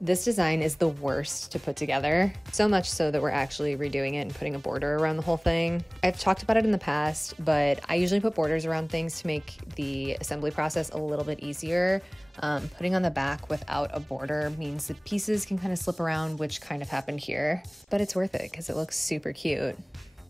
This design is the worst to put together, so much so that we're actually redoing it and putting a border around the whole thing. I've talked about it in the past, but I usually put borders around things to make the assembly process a little bit easier. Um, putting on the back without a border means the pieces can kind of slip around, which kind of happened here, but it's worth it because it looks super cute.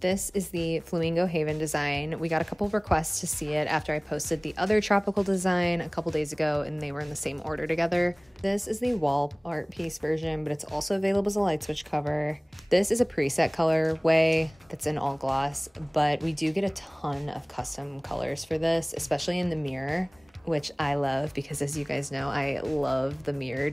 This is the Flamingo Haven design. We got a couple requests to see it after I posted the other tropical design a couple days ago and they were in the same order together. This is the wall art piece version, but it's also available as a light switch cover. This is a preset colorway that's in all gloss, but we do get a ton of custom colors for this, especially in the mirror, which I love because as you guys know, I love the mirrored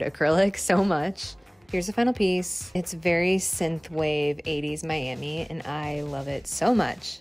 acrylic so much. Here's the final piece. It's very synthwave 80s Miami, and I love it so much.